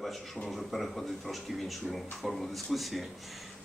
бачу, що вже переходить трошки в іншу форму дискусії.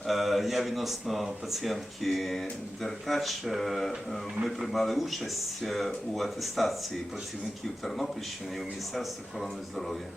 Е, Я відносно пацієнтки Деркач, е, ми приймали участь е, у атестації працівників Тернопільщини у Міністерстві охорони здоров'я.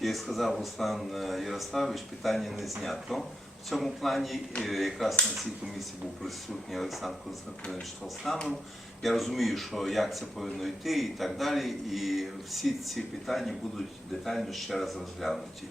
І сказав Руслан Ярославович, питання не знято. Цьому плані якраз на цій комісії був присутній Олександр Константинович Толстанов. Я розумію, що як це повинно йти і так далі. І всі ці питання будуть детально ще раз розглянуті.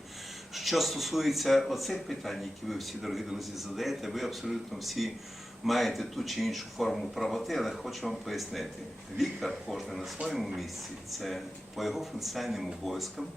Що стосується оцих питань, які ви всі, дорогі друзі, задаєте, ви абсолютно всі маєте ту чи іншу форму правоти, але хочу вам пояснити. Лікар кожен на своєму місці, це по його функціональним обов'язкам,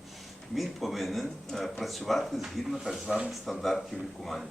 він повинен е, працювати згідно так званих стандартів лікування.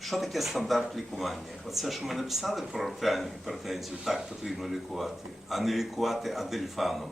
Що таке стандарт лікування? Оце, що ми написали про артеріальну гіпертензію, так потрібно лікувати, а не лікувати адельфаном.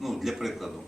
Ну, для прикладу,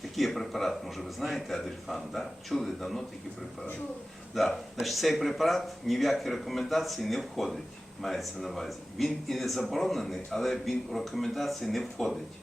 такий препарат, може ви знаєте, адельфан, да? чули давно такий препарат? Чули. Да. Значить, цей препарат ні в які рекомендації не входить, мається на увазі. Він і не заборонений, але він у рекомендації не входить.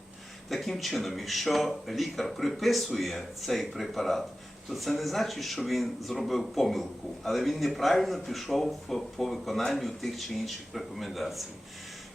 Таким чином, якщо лікар приписує цей препарат, то це не значить, що він зробив помилку, але він неправильно пішов по виконанню тих чи інших рекомендацій.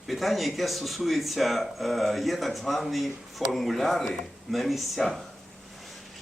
Питання, яке стосується, е, є так звані формуляри на місцях.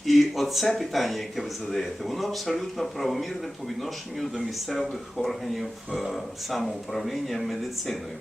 І оце питання, яке ви задаєте, воно абсолютно правомірне по відношенню до місцевих органів е, самоуправління медициною.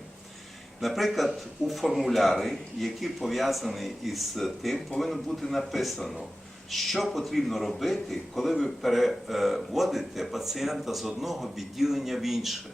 Наприклад, у формулярі, які пов'язані із тим, повинно бути написано, що потрібно робити, коли ви переводите пацієнта з одного відділення в інше.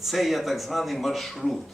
Це є так званий маршрут.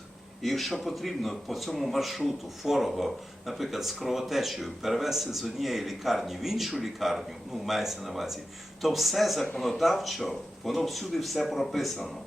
І якщо потрібно по цьому маршруту хворого, наприклад, з кровотечею перевести з однієї лікарні в іншу лікарню, ну мається на увазі, то все законодавчо, воно всюди все прописано.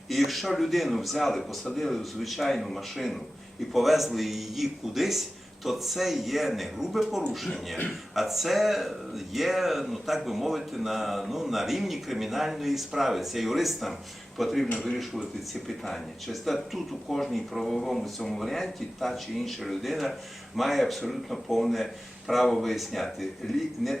І якщо людину взяли, посадили в звичайну машину і повезли її кудись, то це є не грубе порушення, а це є, ну так би мовити, на, ну, на рівні кримінальної справи. Це юристам потрібно вирішувати ці питання. Через те тут у кожній правовому цьому варіанті та чи інша людина має абсолютно повне право виясняти. Не-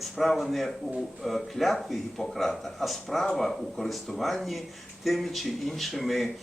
Справа не у е, клятві Гіппократа, а справа у користуванні тими чи іншими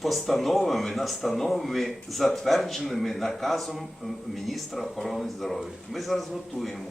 постановами, настановами, затвердженими наказом е, міністра охорони здоров'я. Ми зараз готуємо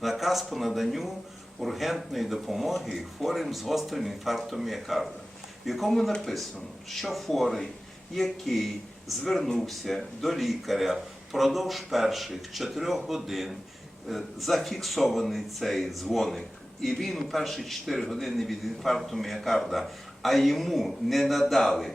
наказ по наданню ургентної допомоги хворим з гострим інфарктом міокарда, в якому написано, що хворий, який звернувся до лікаря впродовж перших чотирьох годин, е, зафіксований цей дзвоник, і він у перші 4 години від інфаркту міокарда, а йому не надали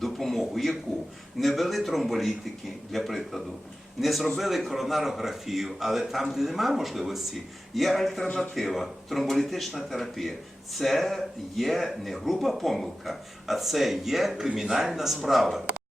допомогу, яку не вели тромболітики, для прикладу, не зробили коронарографію, але там, де немає можливості, є альтернатива тромболітична терапія. Це є не груба помилка, а це є кримінальна справа.